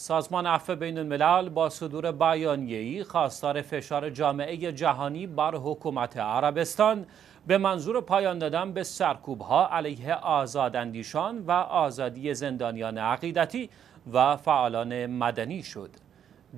سازمان عفو بین الملل با صدور بیانیه‌ای خواستار فشار جامعه جهانی بر حکومت عربستان به منظور پایان دادن به سرکوبها علیه آزاداندیشان و آزادی زندانیان عقیدتی و فعالان مدنی شد.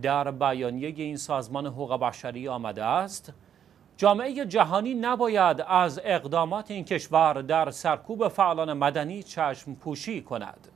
در بیانیه این سازمان حقوق بشری آمده است جامعه جهانی نباید از اقدامات این کشور در سرکوب فعالان مدنی چشم پوشی کند.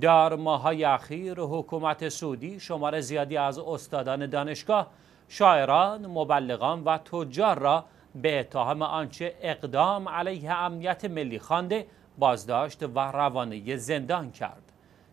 در ماهای اخیر حکومت سعودی شمار زیادی از استادان دانشگاه، شاعران، مبلغان و تجار را به اتهام آنچه اقدام علیه امنیت ملی خوانده بازداشت و روانه زندان کرد.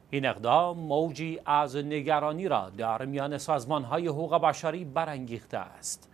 این اقدام موجی از نگرانی را در میان سازمانهای حقوق بشری برانگیخته است.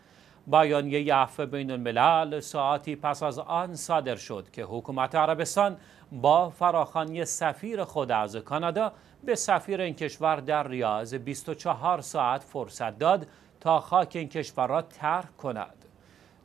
بیانیه عفو بین الملل ساعتی پس از آن صادر شد که حکومت عربستان با فراخانی سفیر خود از کانادا به سفیر این کشور در ریاض 24 ساعت فرصت داد تا خاک این کشور را ترک کند.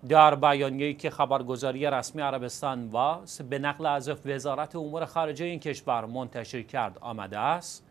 در بیانیه‌ای که خبرگزاری رسمی عربستان واس به نقل از وزارت امور خارجه این کشور منتشر کرد آمده است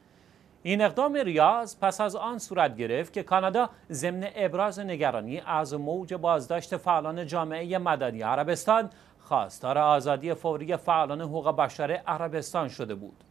این اقدام ریاض پس از آن صورت گرفت که کانادا ضمن ابراز نگرانی از موج بازداشت فعالان جامعه مدنی عربستان خواستار آزادی فوری فعالان حقوق بشر عربستان شده بود.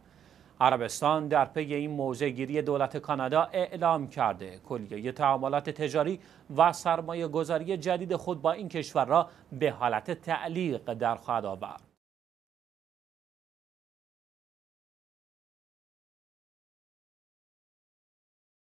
عربستان در پی این موضع گیری دولت کانادا اعلام کرده کلیه تعاملات تجاری و سرمایه گذاری جدید خود با این کشور را به حالت تعلیق در خواهد آورد.